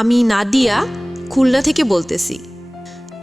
আমি নাদিয়া খুলনা থেকে বলতেছি।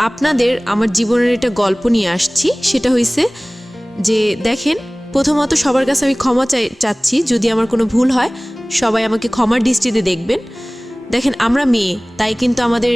আপনাদের আমার জীবনের একটা গল্প নিয়ে আসছি, সেটা হইছে যে, দেখেন, প্রথমত সবার কাছে আমি ক্ষমা চাই, চাচ্ছি, যদি আমার কোনো ভুল হয়, সবাই আমাকে ক্ষমার দৃষ্টিতে দেখবেন। দেখেন, আমরা মেয়ে, তাই কিন্তু আমাদের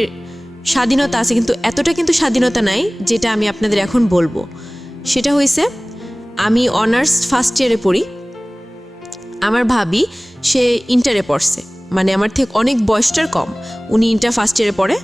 স্বাধীনতা আছে, কিন্তু এতটা কিন্তু স্বাধীনতা নাই, যেটা আমি আপনাদের এখন বলব। সেটা হয়েছে আমি অনার্স ফার্স্ট ইয়ারে পড়ি, আমার ভাবি সে ইন্টারে পড়ছে। মানে আমার থেকে অনেক বয়সটার কম। উনি ইন্টার ফার্স্ট ইয়ারে পড়ে।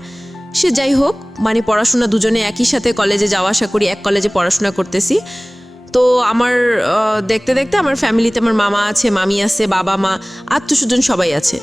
সে যাই হোক মানে পড়াশোনা দুজনে একই সাথে কলেজে যাওয়া আসা করি, এক কলেজে পড়াশোনা করতেছি। তো আমার দেখতে দেখতে আমার ফ্যামিলিতে আমার মামা আছে, মামি আছে, বাবা, মা আত্মস্বজন সবাই আছে।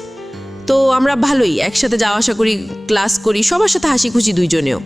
তো আমরা ভালোই, একসাথে যাওয়া আসা করি ক্লাস করি, সবার সাথে হাসি খুশি দুইজনেও।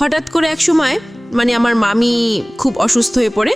হঠাৎ করে এক সময় মানে আমার মামি খুব অসুস্থ হয়ে পড়ে,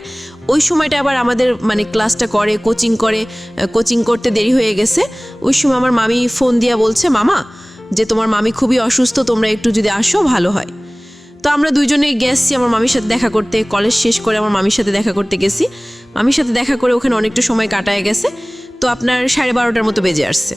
ওই সময়টা আবার আমাদের মানে ক্লাসটা করে কোচিং করে কোচিং করতে দেরি হয়ে গেছে। ওই সময় আমার মামি ফোন দিয়া বলছে, মামা, যে তোমার মামি খুবই অসুস্থ, তোমরা একটু যদি আসো, ভালো হয়। তো আমরা দুইজনে গেছি আমার মামির সাথে দেখা করতে কলেজ শেষ করে আমার মামির সাথে দেখা করতে গেছি। মামির সাথে দেখা করে ওখানে অনেকটা সময় কাটায় গেছে, তো আপনার সাড়ে বারোটার মতো বেজে আসছে।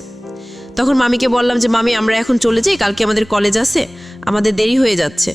তখন মামিকে বললাম যে, মামি, আমরা এখন চলে যাই, কালকে আমাদের কলেজ আছে, আমাদের দেরি হয়ে যাচ্ছে।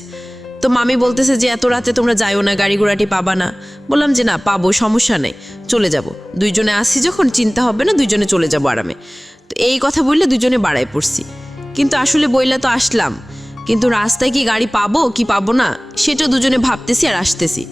তো মামি বলতেছে যে, এত রাতে তোমরা যাইও না, গাড়ি ঘোড়াটি পাবা না। বললাম যে, না, পাবো, সমস্যা নেই, চলে যাব। দুইজনে আসি যখন, চিন্তা হবে না, দুইজনে চলে যাব আরামে। তো এই কথা বললে দুজনে বাড়ায় পড়ছি। কিন্তু আসলে বইলা তো আসলাম, কিন্তু রাস্তায় কি গাড়ি পাবো, কি পাবো না, সেটা দুজনে ভাবতেছি আর আসতেছি।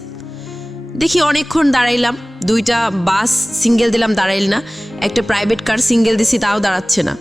দেখি অনেকক্ষণ দাঁড়াইলাম, দুইটা বাস সিঙ্গেল দিলাম, দাঁড়াইল না। একটা প্রাইভেট কার সিঙ্গেল দিছি, তাও দাঁড়াচ্ছে না।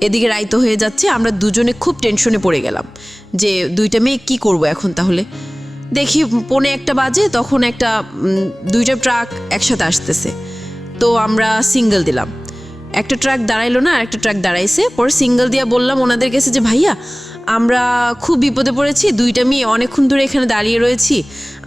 এদিকে রাইতো হয়ে যাচ্ছে, আমরা দুজনে খুব টেনশনে পড়ে গেলাম যে দুইটা মেয়ে কি করব এখন তাহলে? দেখি পনে একটা বাজে, তখন একটা দুইটা ট্রাক একসাথে আসতেছে। তো আমরা সিঙ্গেল দিলাম। একটা ট্রাক দাঁড়াইলো না আর একটা ট্রাক দাঁড়াইছে। পরে সিঙ্গেল দিয়া বললাম ওনাদের কাছে যে, ভাইয়া, আমরা খুব বিপদে পড়েছি, দুইটা মেয়ে অনেকক্ষণ ধরে এখানে দাঁড়িয়ে রয়েছি,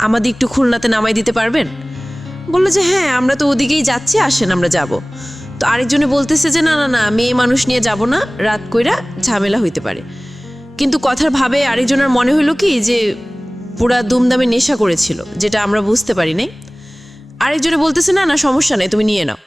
আমাদের একটু খুলনাতে নামাই দিতে পারবেন? বলল যে হ্যাঁ আমরা তো ওদিকেই যাচ্ছি, আসেন, আমরা যাব। তো আরেকজনে বলতেছে যে, না না না, মেয়ে মানুষ নিয়ে যাব না, রাত কইরা ঝামেলা হইতে পারে। কিন্তু কথার ভাবে আরেকজনের মনে হলো কি যে, পুরা দুমদামে নেশা করেছিল, যেটা আমরা বুঝতে পারি নাই। আরেকজনে বলতেছে, না না, সমস্যা নেই, তুমি নিয়ে নাও।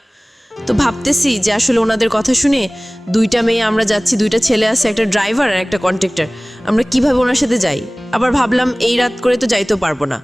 তো ভাবতেছি যে, আসলে ওনাদের কথা শুনে দুইটা মেয়ে, আমরা যাচ্ছি, দুইটা ছেলে আছে, একটা ড্রাইভার আর একটা কন্ট্রাক্টর, আমরা কীভাবে ওনার সাথে যাই? আবার ভাবলাম, এই রাত করে তো যাইতেও পারব না।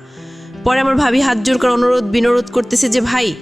পরে আমার ভাবি হাত জোর করে অনুরোধ, বিনোরোধ করতেছে যে, ভাই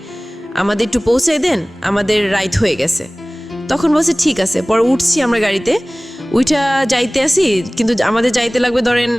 আমাদের একটু পৌঁছাই দেন, আমাদের রাইত হয়ে গেছে। তখন বলছে, ঠিক আছে, পরে উঠছি আমরা গাড়িতে। উইটা যাইতে আসি, কিন্তু আমাদের যাইতে লাগবে ধরেন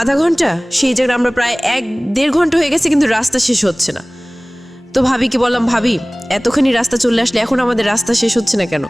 আধা ঘণ্টা। সেই জায়গায় আমরা প্রায় এক, দেড় ঘণ্টা হয়ে গেছে, কিন্তু রাস্তা শেষ হচ্ছে না। তো ভাবিকে বললাম, ভাবি, এতখানি রাস্তা চলে আসলে এখন আমাদের রাস্তা শেষ হচ্ছে না কেন?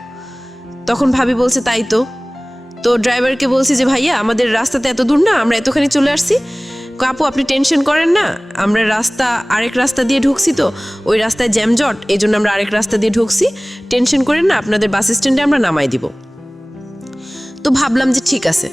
তখন ভাবি বলছে, তাই তো। তো ড্রাইভারকে বলছি যে, ভাইয়া, আমাদের রাস্তাতে এত দূর না, আমরা এতখানি চলে আসছি। কই, আপু আপনি টেনশন করেন না। আমরা রাস্তা আরেক রাস্তা দিয়ে ঢুকছি তো। ওই রাস্তায় জ্যামজট এই জন্য আমরা আরেক রাস্তা দিয়ে ঢুকছি। টেনশন করেন না আপনাদের বাস স্ট্যান্ডে আমরা নামাই দিব। তো ভাবলাম যে ঠিক আছে।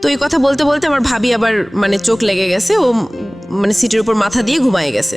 তো এই কথা বলতে বলতে আমার ভাবি আবার মানে চোখ লেগে গেছে ও মানে সিটের উপর মাথা দিয়ে ঘুমায় গেছে।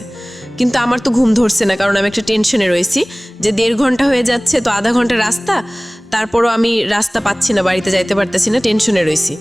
কিন্তু আমার তো ঘুম ধরছে না কারণ আমি একটা টেনশনে রয়েছি যে দেড় ঘণ্টা হয়ে যাচ্ছে তো আধা ঘণ্টা রাস্তা। তারপরও আমি রাস্তা পাচ্ছি না বাড়িতে যাইতে পারতেছি না টেনশনে রয়েছি।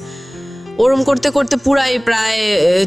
ওরম করতে করতে পুরাই প্রায়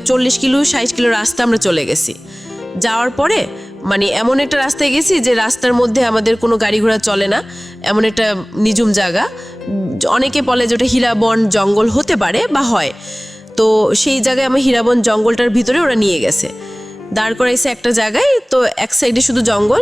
চল্লিশ কিলো, ষাট কিলো রাস্তা আমরা চলে গেছি। যাওয়ার পরে মানে এমন একটা রাস্তায় গেছি যে রাস্তার মধ্যে আমাদের কোনো গাড়ি ঘোড়া চলে না, এমন একটা নিঝুম জায়গা। অনেকে বলে যে ওটা হীরাবন জঙ্গল হতে পারে বা হয়। তো সেই জায়গায় আমার হীরাবন জঙ্গলটার ভিতরে ওরা নিয়ে গেছে। দাঁড় করাইছে একটা জায়গায়, তো এক সাইডে শুধু জঙ্গল,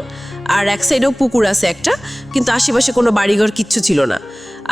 আর এক সাইডেও পুকুর আছে একটা, কিন্তু আশেপাশে কোনো বাড়িঘর কিচ্ছু ছিল না।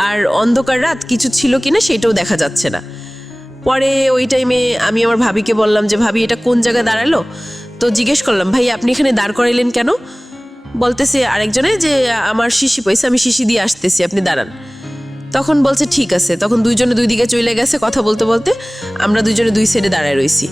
আর অন্ধকার রাত কিছু ছিল কিনা সেটাও দেখা যাচ্ছে না। পরে ওই টাইমে আমি আমার ভাবিকে বললাম যে, ভাবি, এটা কোন জায়গায় দাঁড়াল? তো জিজ্ঞেস করলাম, ভাই, আপনি এখানে দাঁড় করাইলেন কেন? বলতেছে আরেকজনে যে, আমার শিশি পয়সা, আমি শিশি দিয়ে আসতেছি, আপনি দাঁড়ান। তখন বলছে, ঠিক আছে। তখন দুইজনে দুই দিকে চলে গেছে কথা বলতে বলতে, আমরা দুইজনে দুই সাইডে দাঁড়ায় রইছি।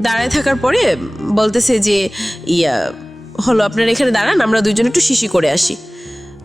দাঁড়ায় থাকার পরে বলতেছে যে, ইয়া, হলো, আপনারা এখানে দাঁড়ান, আমরা দুইজনে একটু শিশি করে আসি।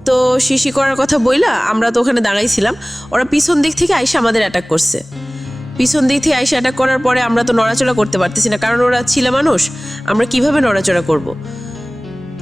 তো শিশি করার কথা বইলা আমরা তো ওখানে দাঁড়াইছিলাম। ওরা পিছন দিক থেকে আইসা আমাদের অ্যাটাক করছে। পিছন দিক থেকে আইসা অ্যাটাক করার পরে আমরা তো নড়াচড়া করতে পারতেছি না, কারণ ওরা ছিল মানুষ। আমরা কীভাবে নড়াচড়া করব।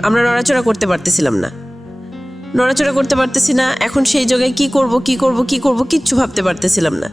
আমরা নড়াচড়া করতে পারতেছিলাম না। নড়াচড়া করতে পারতেছি না, এখন সেই জায়গায় কি করব কি করব কি করব কিচ্ছু ভাবতে পারতেছিলাম না।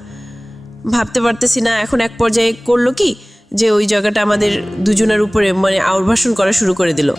ভাবতে পারতেছি না, এখন এক পর্যায়ে করল কি? যে ওই জায়গাটা আমাদের দুজনের উপরে মানে আউরভাষণ করা শুরু করে দিল।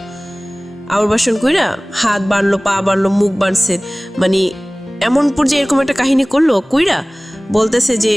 আউরভাষণ কইরা হাত বানলো পা বানলো মুখ বানছে মানে এমন পর্যায়ে এরকম একটা কাহিনী করল, কইরা বলতেছে যে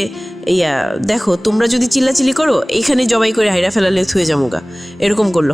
ইয়া, দেখো, তোমরা যদি চিল্লাচিল্লি করো এইখানে জবাই করে হাইরা ফেলালে থুয়ে যামুগা। এরকম করল।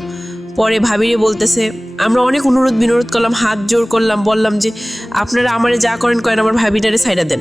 পরে ভাবিরে বলতেছে, আমরা অনেক অনুরোধ বিনোরোধ করলাম, হাত জোর করলাম, বললাম যে, আপনারা আমারে যা করেন করেন, আমার ভাবিটারে সাইডা দেন।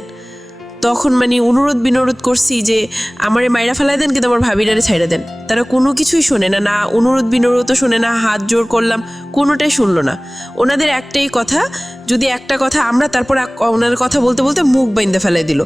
তখন মানে অনুরোধ বিনোরোধ করছি যে, আমারে মাইরা ফেলাই দেন, কিন্তু আমার ভাবিটারে ছাইড়া দেন। তারা কোনো কিছুই শোনে না না অনুরোধ বিনোরোধও শোনে না, হাত জোর করলাম, কোনোটাই শুনলো না। ওনাদের একটাই কথা, যদি একটা কথা আমরা তারপর ওনাদের কথা বলতে বলতে মুখ বাইন্দে ফেলাই দিল।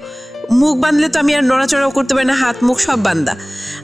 মুখ বাঁধলে তো আমি আর নড়াচড়াও করতে পারি না, হাত, মুখ সব বান্দা।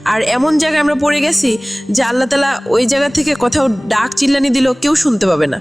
আর এমন জায়গায় আমরা পড়ে গেছি যে আল্লাহ তালা ওই জায়গা থেকে কোথাও ডাক চিল্লানি দিল কেউ শুনতে পাবে না।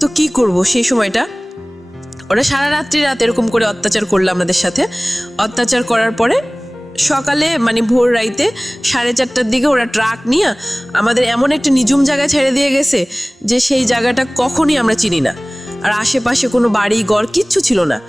তো কি করব সেই সময়টা? ওরা সারা রাত্রি রাত এরকম করে অত্যাচার করল আমাদের সাথে। অত্যাচার করার পরে সকালে মানে ভোর রাইতে সাড়ে চারটার দিকে ওরা ট্রাক নিয়ে আমাদের এমন একটা নিজুম জায়গায় ছেড়ে দিয়ে গেছে যে সেই জায়গাটা কখনই আমরা চিনি না। আর আশেপাশে কোনো বাড়ি, ঘর কিচ্ছু ছিল না।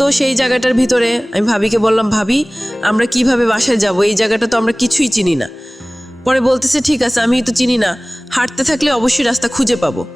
তো সেই জায়গাটার ভিতরে আমি ভাবিকে বললাম, ভাবি, আমরা কীভাবে বাসায় যাব? এই জায়গাটা তো আমরা কিছুই চিনি না। পরে বলতেছে, ঠিক আছে আমি তো চিনি না। হাঁটতে থাকলে অবশ্যই রাস্তা খুঁজে পাবো।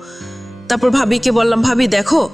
তারপর ভাবিকে বললাম, ভাবি, দেখো,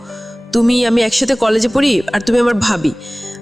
তুমি, আমি একসাথে কলেজে পড়ি আর তুমি আমার ভাবি।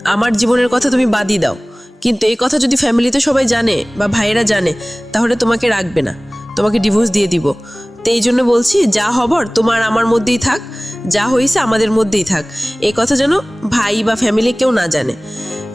আমার জীবনের কথা তুমি বাদই দাও। কিন্তু এই কথা যদি ফ্যামিলিতে সবাই জানে বা ভাইয়েরা জানে, তাহলে তোমাকে রাখবে না। তোমাকে ডিভোর্স দিয়ে দিব। তো এই জন্য বলছি, যা হবর তোমার আমার মধ্যেই থাক, যা হয়েছে আমাদের মধ্যেই থাক। এই কথা যেন ভাই বা ফ্যামিলি কেউ না জানে।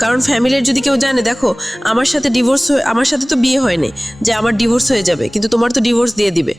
কারণ ফ্যামিলির যদি কেউ জানে, দেখো, আমার সাথে ডিভোর্স আমার সাথে তো বিয়ে হয়নি, যে আমার ডিভোর্স হয়ে যাবে, কিন্তু তোমার তো ডিভোর্স দিয়ে দিবে।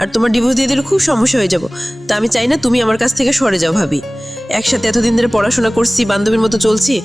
আর তোমার ডিভোর্স দিয়ে দিলে খুব সমস্যা হয়ে যাব। তা আমি চাই না তুমি আমার কাছ থেকে সরে যাও ভাবি। একসাথে এতদিন ধরে পড়াশোনা করছি, বান্ধবীর মতো চলছি,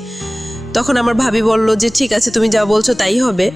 তখন আমার ভাবি বলল যে, ঠিক আছে, তুমি যা বলছো তাই হবে।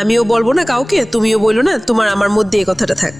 আমিও বলব না কাউকে, তুমিও বলল না, তোমার আমার মধ্যে এই কথাটা থাক।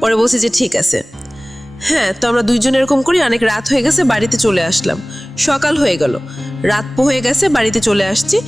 পরে বলছি যে ঠিক আছে। হ্যাঁ তো আমরা দুইজন এরকম করি, অনেক রাত হয়ে গেছে, বাড়িতে চলে আসলাম। সকাল হয়ে গেল। রাত পো হয়ে গেছে, বাড়িতে চলে আসছি।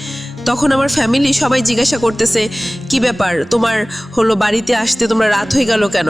তখন আমার ফ্যামিলি সবাই জিজ্ঞাসা করতেছে, কি ব্যাপার? তোমার হলো বাড়িতে আসতে তোমরা রাত হয়ে গেল কেন?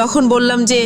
তখন বললাম যে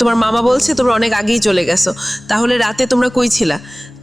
তোমার মামা বলছে তোমরা অনেক আগেই চলে গেছো, তাহলে রাতে তোমরা কই ছিলা?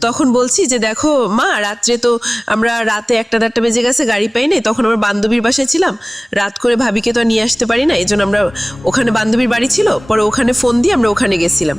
তখন বলছি যে, দেখো, মা, রাত্রে তো আমরা রাতে একটা দেড়টা বেজে গেছে, গাড়ি পাই নাই, তখন আমরা বান্ধবীর বাসায় ছিলাম, রাত করে ভাবিকে তো নিয়ে আসতে পারি না, এই জন্য আমরা ওখানে বান্ধবীর বাড়ি ছিল, পরে ওখানে ফোন দিয়ে আমরা ওখানে গেছিলাম।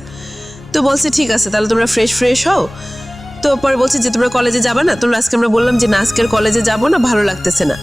তো বলছে, ঠিক আছে, তাহলে তোমরা ফ্রেশ ফ্রেশ হও। তো পরে বলছে যে, তোমরা কলেজে যাবে না? তোমরা আজকে আমরা বললাম যে, না, আজকের কলেজে যাব না, ভালো লাগতেছে না।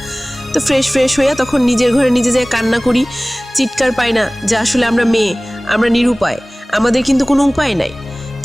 তো ফ্রেশ ফ্রেশ হইয়া তখন নিজের ঘরে নিজে যায় কান্না করি, চিৎকার পাই না যে আসলে আমরা মেয়ে, আমরা নিরুপায়। আমাদের কিন্তু কোনো উপায় নাই।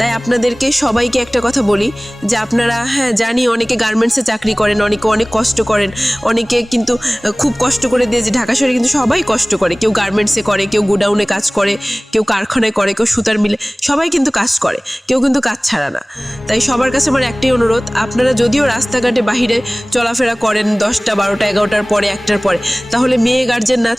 তাই আপনাদেরকে সবাইকে একটা কথা বলি যে আপনারা হ্যাঁ জানি অনেকে গার্মেন্টসে চাকরি করেন, অনেকে অনেক কষ্ট করেন, অনেকে কিন্তু খুব কষ্ট করে দিয়ে যে ঢাকা শহরে কিন্তু সবাই কষ্ট করে। কেউ গার্মেন্টসে করে, কেউ গোডাউনে কাজ করে, কেউ কারখানায় করে, কেউ সুতার মিলে, সবাই কিন্তু কাজ করে, কেউ কিন্তু কাজ ছাড়া না। তাই সবার কাছে আমার একটাই অনুরোধ, আপনারা যদিও রাস্তাঘাটে বাহিরে চলাফেরা করেন দশটা, বারোটা, এগারোটার পরে, একটার পরে, তাহলে মেয়ে গার্জেন না,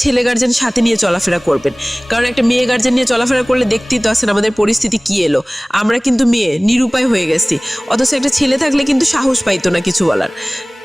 ছেলে গার্জেন সাথে নিয়ে চলাফেরা করবেন। কারণ একটা মেয়ে গার্জেন নিয়ে চলাফেরা করলে দেখতেই তো আছেন আমাদের পরিস্থিতি কী এলো। আমরা কিন্তু মেয়ে, নিরুপায় হয়ে গেছি। অথচ একটা ছেলে থাকলে কিন্তু সাহস পাইতো না কিছু বলার।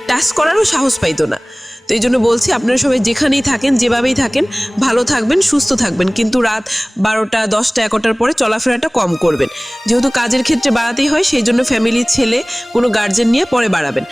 টাচ করারও সাহস পাইতো না। তো এই জন্য বলছি আপনারা সবাই যেখানেই থাকেন, যেভাবেই থাকেন, ভালো থাকবেন, সুস্থ থাকবেন। কিন্তু রাত বারোটা, দশটা, এগারোটার পরে চলাফেরাটা কম করবেন। যেহেতু কাজের ক্ষেত্রে বাড়াতেই হয়, সেই জন্য ফ্যামিলির ছেলে, কোনো গার্জেন নিয়ে পরে বাড়াবেন।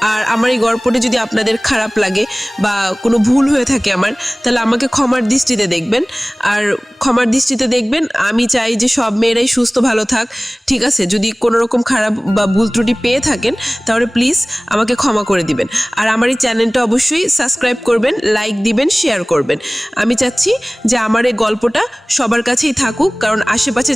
আর আমার এই গল্পটি যদি আপনাদের খারাপ লাগে বা কোনো ভুল হয়ে থাকে আমার, তাহলে আমাকে ক্ষমার দৃষ্টিতে দেখবেন। আর ক্ষমার দৃষ্টিতে দেখবেন, আমি চাই যে সব মেয়েরাই সুস্থ, ভালো থাক। ঠিক আছে? যদি কোনো রকম খারাপ বা ভুল ত্রুটি পেয়ে থাকেন, তাহলে প্লিজ আমাকে ক্ষমা করে দিবেন। আর আমার এই চ্যানেলটা অবশ্যই সাবস্ক্রাইব করবেন লাইক দিবেন শেয়ার করবেন। আমি চাচ্ছি যে আমার এই গল্পটা সবার কাছেই থাকুক, কারণ আশেপাশে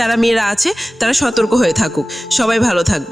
যারা মেয়েরা আছে, তারা সতর্ক হয়ে থাকুক। সবাই ভালো থাকবে